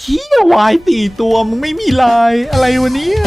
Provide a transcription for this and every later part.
เฮียวายสี่ตัวมึงไม่มีลายอะไรวะเนี่ย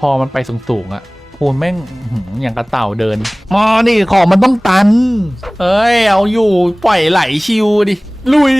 พอมันไปสูงๆอะคูณแม่งอื้อหืออย่างกระเต่าเดินมาดิของมันต้องตัน เอ้ย เอาอยู่ปล่อยไหลชิวดิ ลุย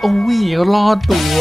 โอ้ยรอดตัว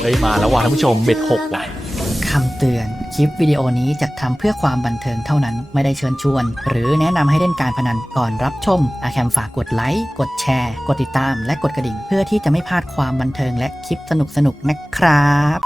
เฮ้ย มาแล้วว่ะท่านผู้ชมเบ็ดหกว่ะ คำเตือน คลิปวิดีโอนี้จัดทำเพื่อความบันเทิงเท่านั้น ไม่ได้เชิญชวน หรือแนะนำให้เล่นการพนันก่อนรับชม อาแคมฝากกดไลค์ กดแชร์ กดติดตาม และกดกระดิ่ง เพื่อที่จะไม่พลาดความบันเทิงและคลิปสนุกๆ นะครับ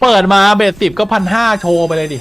เปิดมาเบ็ดสิบก็พันห้าโชว์ไปเลยดิ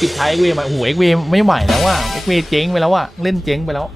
ปิดท้ายเอ็กเวมาโอ้โหเอ็กเวไม่ไหวแล้วว่ะเอ็กเวเจ๊งไปแล้วว่ะเล่นเจ๊งไปแล้ว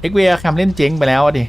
เอ็กเวแคมเล่นเจ๊งไปแล้วอะดิ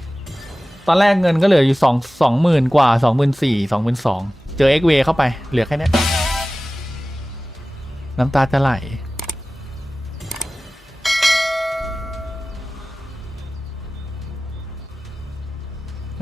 ตอนแรกเงินก็เหลืออยู่สองสองหมื่นกว่าสองหมื่นสี่สองหมื่นสองเจอเอ็กเวเข้าไป เหลือแค่นี้น้ำตาจะไหล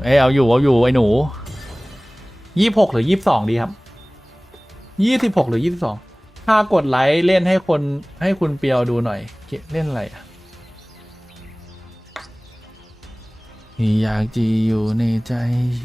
เอ้เอาอยู่เอาอยู่ไอ้หนูยี่หกหรือยี่สองดีครับยี่สิบหกหรือยี่สิบสองถ้ากดไลค์เล่นให้คนให้คุณเปียวดูหน่อยเกเล่นอะไรอะ อยากจะอยู่ในใจ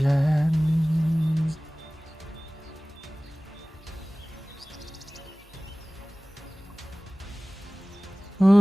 ฉัน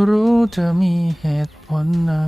รู้จะมีเหตุผลอะ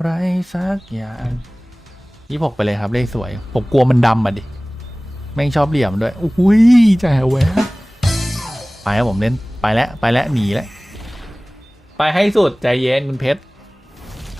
ไรสักอย่างยี่หกไปเลยครับ เลขสวย ผมกลัวมันดำอะดิ แม่งชอบเหลี่ยมด้วย อุ้ยแจ๋วแหวะไปครับผมเล่น ไปแล้ว ไปแล้ว หนีแล้ว ไปให้สุดใจเย็นคุณเพชร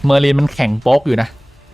เมอร์ลินมันแข็งโป๊กอยู่นะ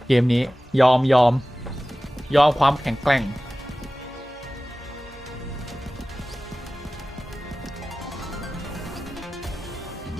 เกมนี้ยอมยอม ยอมความแข็งแกร่ง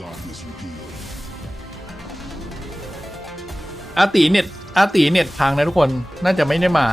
Darkness revealed. อาตีเน็ตอาตีเน็ตพังนะทุกคนน่าจะไม่ได้มา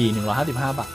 ดีหนึ่งร้อยห้าสิบห้าบาท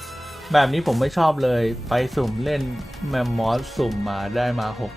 แบบนี้ผมไม่ชอบเลย ไปสุ่มเล่นแมมมอสสุ่มมาได้มาหก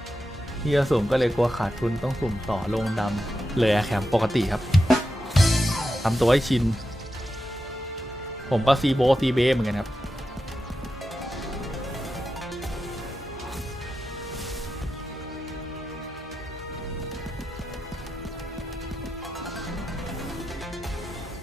ที่จะสุ่มก็เลยกลัวขาดทุนต้องสุ่มต่อลงดำเลยอะแคมปกติครับทำตัวให้ชิน ผมก็ซีโบซีเบเหมือนกันครับ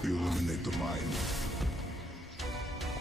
Illuminate the mind.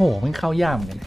โหมันเข้ายากเหมือนกัน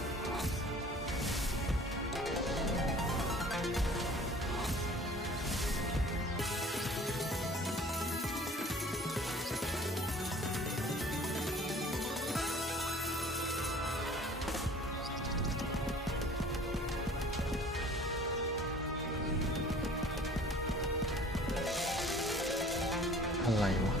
อะไรวะ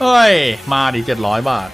เฮ้ย มาดิเจ็ดร้อยบาท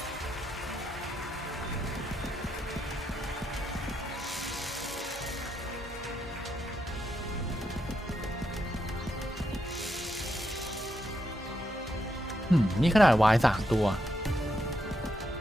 ืมนี่ขนาดวายสามตัว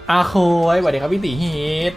อาโคยสวัสดีครับพี่ตีฮีท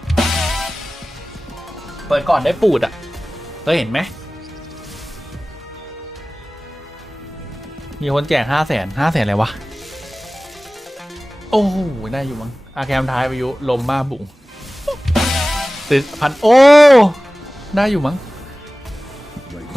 เปิดก่อนได้ปูดอะเคยเห็นไหม มีคนแจกห้าแสนห้าแสนอะไรวะ โอ้โหได้อยู่มั้งอาแคมท้ายพายุลมมาบุ๋งติดพันโอ้ ได้อยู่มั้ง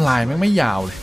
ลายแม่งไม่ยาวเลย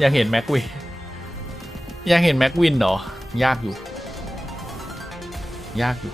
อยากเห็นแม็กวินอยากเห็นแม็กวินเหรอ ยากอยู่ ยากอยู่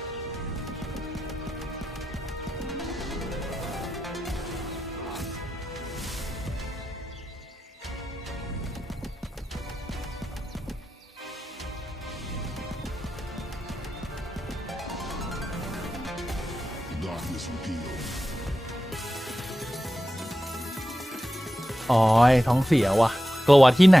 อ๋อยท้องเสียว่ะตัวที่ไหน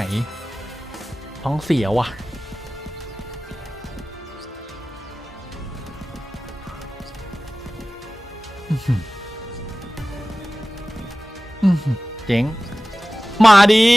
ท้องเสียว่ะ เจ๋ง มาดี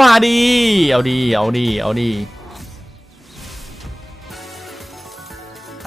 มาดี เอาดี เอาดี เอาดี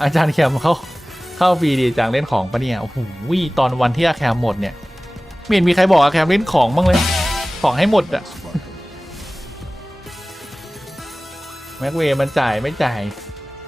อาจารย์แคมเขาเข้าฟรีดีจังเล่นของปะเนี่ย โอ้โหตอนวันที่อาแคมหมดเนี่ยไม่เห็นมีใครบอกอาแคมเล่นของบ้างเลย ของให้หมดอะแม็กเวย์มันจ่ายไม่จ่าย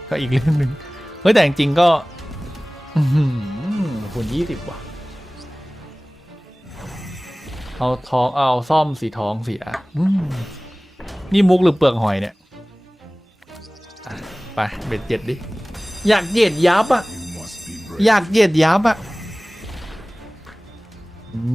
ก็อีกเรื่องหนึ่งเฮ้ยแต่จริงก็หุ่นยี่สิบว่ะ เอาทองเอาซ่อมสีทองสีอะนี่มุกหรือเปลือกหอยเนี่ย ไปเบ็ดเจ็ดดิ อยากเหยียดยับอะอยากเหยียดยับอะ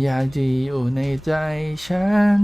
อยากจะอยู่ในใจฉัน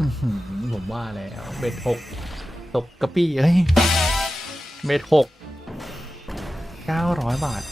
อื้อหือผมว่าแล้วเบ็ดหกตกกระปี้เอ้ยเบ็ดหกเก้าร้อยบาท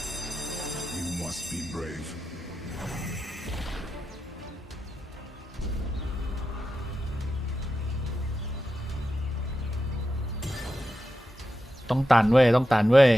ต้องตันเว้ย ต้องตันเว้ย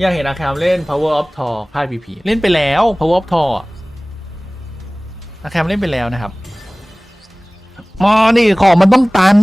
อยากเห็นอาคามเล่น Power of Thor ค่าย PP เล่นไปแล้ว Power of Thor อะอาคามเล่นไปแล้วนะครับมานี่ของมันต้องตัน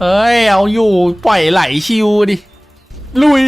เอ้ย เอาอยู่ปล่อยไหลชิวดิ ลุย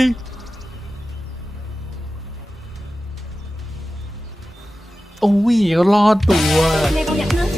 อ้ยรอดตัว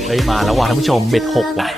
เฮ้ยมาแล้วว่ะท่านผู้ชมเบ็ดหกว่ะ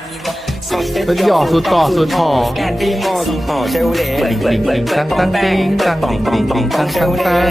สุดหยอสุดต่อสุดตีมอสุดพอเชลเล่ติงติงติงตั้งตั้งติงตั้งติงติงติงตั้งตั้งตั้ง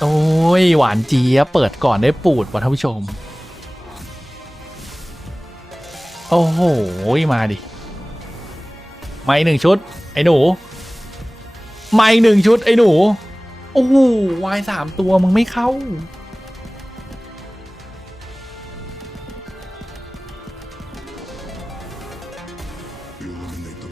โอ้ยหวานเจี๊ยบเปิดก่อนได้ปูดว่ะท่านผู้ชม โอ้โห มาดิ มาอีกหนึ่งชุด ไอ้หนู มาอีกหนึ่งชุด ไอ้หนู โอ้โหวายสามตัวมึงไม่เข้า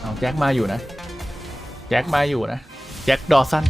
เอาแจ็คมาอยู่นะ แจ็คมาอยู่นะ แจ็คดอสัน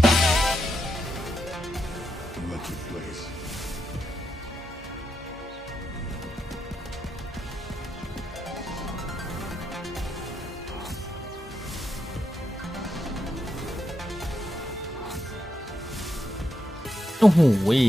โอ้โห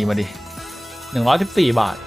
มาดิหนึ่งร้อยสิบสี่บาท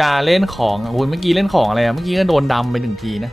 จะเล่นของอะคุณเมื่อกี้เล่นของอะไรอะเมื่อกี้ก็โดนดำไปหนึ่งทีนะ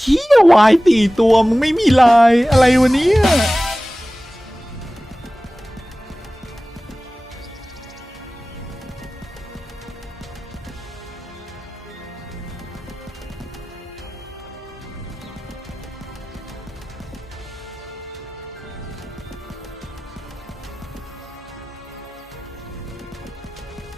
เฮียวายสี่ตัวมึงไม่มีลายอะไรวะเนี่ย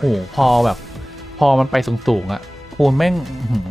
โอ้โหพอแบบ พอมันไปสูงๆอะ่ะคูณแม่ง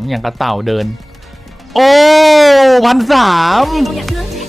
อย่างกระเต่าเดิน โอ้พันสาม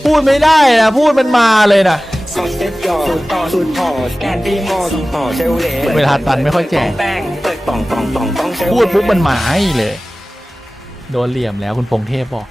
พูดไม่ได้นะ พูดมันมาเลยนะสองสเต็ปย่อสุดต่อสุดพอแกนตีมอสุดพอเชลเล่เวลาตันไม่ค่อยแจกแป้งเปิดป่องป่องป่องป่องเชลเล่พูดปุ๊บมันมาให้เลย โดนเหลี่ยมแล้วคุณพงเทพบอก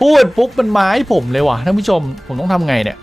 พูดปุ๊บมันมาให้ผมเลยว่ะท่านผู้ชม ผมต้องทำไงเนี่ย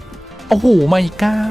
โอ้โหไม่เก้า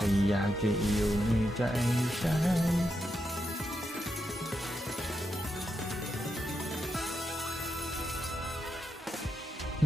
Darkness revealed. อยากจะอยู่ในใจฉัน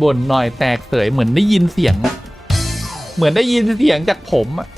บ่นหน่อยแตกเสยเหมือนได้ยินเสียง เหมือนได้ยินเสียงจากผมอะ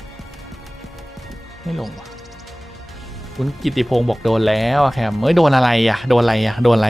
ไม่ลงวะคุณกิติพงศ์บอกโดนแล้วอะแคมเอ้ยโดนอะไรอะโดนอะไรอะโดนอะไร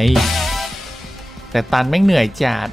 แต่ตันแม่งเหนื่อยจัด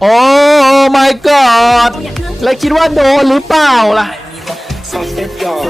โอ้ my god แล้วคิดว่าโดนหรือเปล่าล่ะสซอสเซ็ตหยอด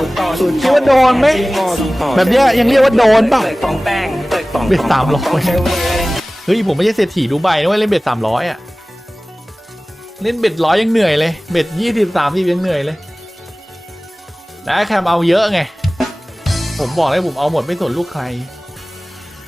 คิดว่าโดนไหมแบบเนี้ยยังเรียกว่าโดนเปล่าเปิดฟองแป้งเบ็ดสามร้อยเฮ้ยผมไม่ใช่เศรษฐีดูใบนะเว้ยเล่นเบ็ดสามร้อยอะเล่นเบ็ดร้อยยังเหนื่อยเลย เบ็ดยี่สิบสามสิบยังเหนื่อยเลยแล้วแคมเอาเยอะไง ผมบอกเลยผมเอาหมดไม่สนลูกใคร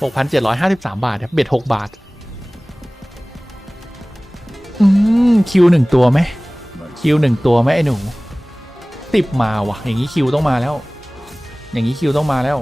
หกพันเจ็ดร้อยห้าสิบสามบาทเบ็ดหกบาท คิวหนึ่งตัวไหม Nice. คิวหนึ่งตัวไหมไอ้หนูติบมาว่ะอย่างนี้คิวต้องมาแล้ว อย่างนี้คิวต้องมาแล้ว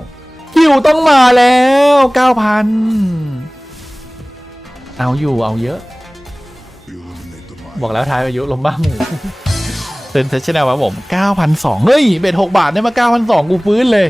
คิวต้องมาแล้วเก้าพันเอาอยู่เอาเยอะ Illuminate the mind. บอกแล้วท้ายอายุลมบ้าหมูเซนเซชแนลครับผมเก้าพันสองเฮ้ยเบ็ดหกบาทได้มาเก้าพันสองกูฟื้นเลย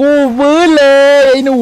กูฟื้นเลยไอ้หนู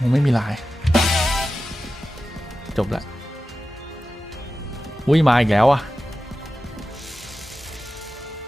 มึงไม่มีลาย จบละ อุ้ยมาอีกแล้วอะ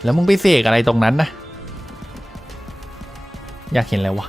แล้วมึงไปเสกอะไรตรงนั้นนะ อยากเห็นแล้ววะ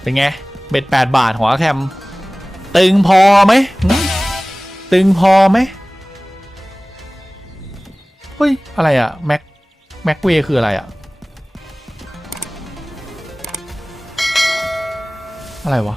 เป็นไง เบ็ดแปดบาทหัวแคม ตึงพอไหม ตึงพอไหมเฮ้ย อะไรอะแม็ก แม็กเวคืออะไรอะอะไรวะ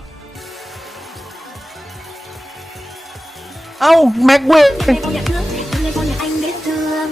เอ้าแม็กเว Hôm nay con nhà thương, hôm nay con nhà anh đến thương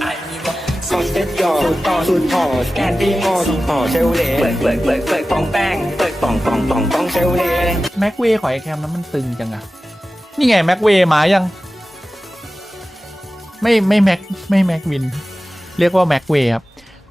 ซอสเซ็ตหยอสูตรต่อสูตรห่อแกนที่มอสูตรห่อเซลเลยเปิดเปิดเปิดเปิดฟองแป้งเปิดฟองฟองฟองฟองเซลเลยแม็กเวย์ของไอแคมนั้นมันตึงจังอะนี่ไงแม็กเวย์มายัง ไม่ไม่แม็กไม่แม็กวิน เรียกว่าแม็กเวย์ครับ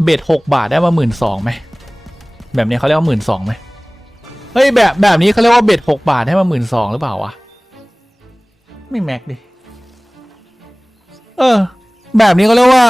เบ็ดหกบาทได้มาหมื่นสองไหมแบบนี้เขาเรียกว่าหมื่นสองไหมเฮ้ยแบบแบบนี้เขาเรียกว่าเบ็ดหกบาทได้มาหมื่นสองหรือเปล่าวะไม่แม็กดิ เออ แบบนี้เขาเรียกว่า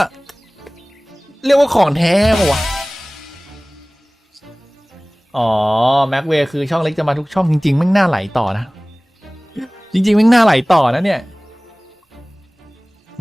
เรียกว่าของแท้ปะวะอ๋อแม็กเวย์คือช่องเล็กจะมาทุกช่องจริงๆแม่งหน้าไหลต่อนะ จริงๆแม่งหน้าไหลต่อนะเนี่ย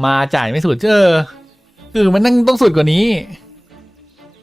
มาจ่ายไม่สุดเออคือมันต้องต้องสุดกว่านี้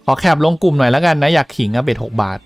ขอแคปลงกลุ่มหน่อยแล้วกันนะ อยากขิงอะเบ็ดหกบาท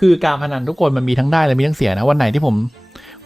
คือการพนันทุกคนมันมีทั้งได้และมีทั้งเสียนะวันไหนที่ผม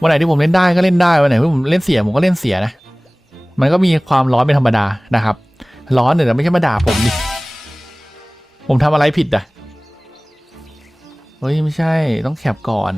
วันไหนที่ผมเล่นได้ก็เล่นได้วันไหนที่ผมเล่นเสียผมก็เล่นเสียนะ มันก็มีความร้อนเป็นธรรมดานะครับ ร้อนเนี่ยแต่ไม่ใช่มาด่าผมดิผมทำอะไรผิดอะเฮ้ยไม่ใช่ต้องแคปก่อน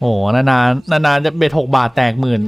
โอ้นานๆนานๆจะเบ็ดหกบาทแตกหมื่น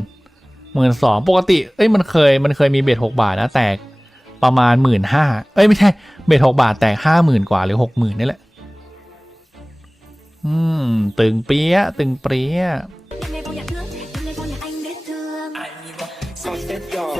หมื่นสองปกติเอ้ยมันเคยมันเคยมีเบ็ดหกบาทนะแตกประมาณหมื่นห้าเอ้ยไม่ใช่เบ็ดหกบาทแตกห้าหมื่นกว่าหรือหกหมื่นนี่แหละ อืม ตึงเปี้ยะตึงเปี้ย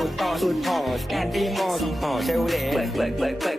สูตรต่อสูตรห่อสแกนดีมอสูตรห่อเชลเลยเปิดเปิดเปิดเปิด